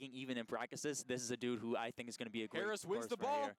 making even in practices, this is a dude who I think is going to be a great Harris wins the horse right ball.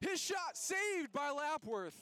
here. His shot saved by Lapworth.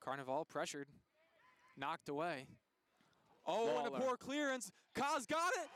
Carnival pressured, knocked away. Oh, and a poor clearance. Ka's got it,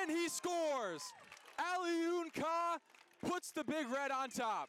and he scores. Aliun Ka puts the big red on top.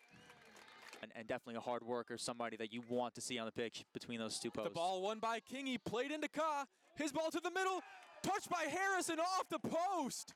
And, and definitely a hard worker, somebody that you want to see on the pitch between those two posts. The ball won by King. He played into Ka. His ball to the middle, touched by Harrison off the post.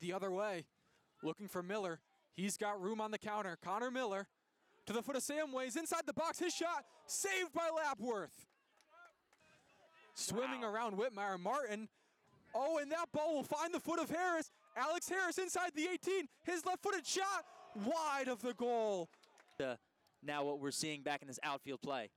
The other way, looking for Miller. He's got room on the counter. Connor Miller to the foot of Samways inside the box. His shot saved by Lapworth. Swimming Wow. around Whitmire Martin. Oh, and that ball will find the foot of Harris. Alex Harris inside the 18. His left-footed shot wide of the goal. The- now what we're seeing back in this outfield play.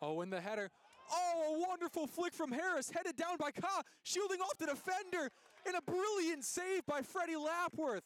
Oh, and the header. Oh, a wonderful flick from Harris, headed down by Ka, shielding off the defender, and a brilliant save by Freddie Lapworth.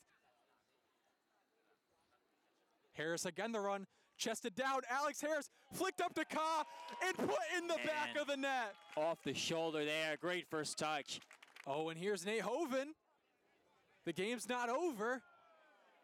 Harris again the run, chested down. Alex Harris flicked up to Ka and put in the back of the net. Off the shoulder there. Great first touch. Oh, and here's Nate Hoven. The game's not over.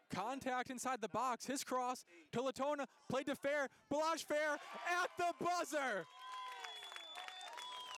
Contact inside the box. His cross to Latona. Played to Fair. Balaj Fair at the buzzer.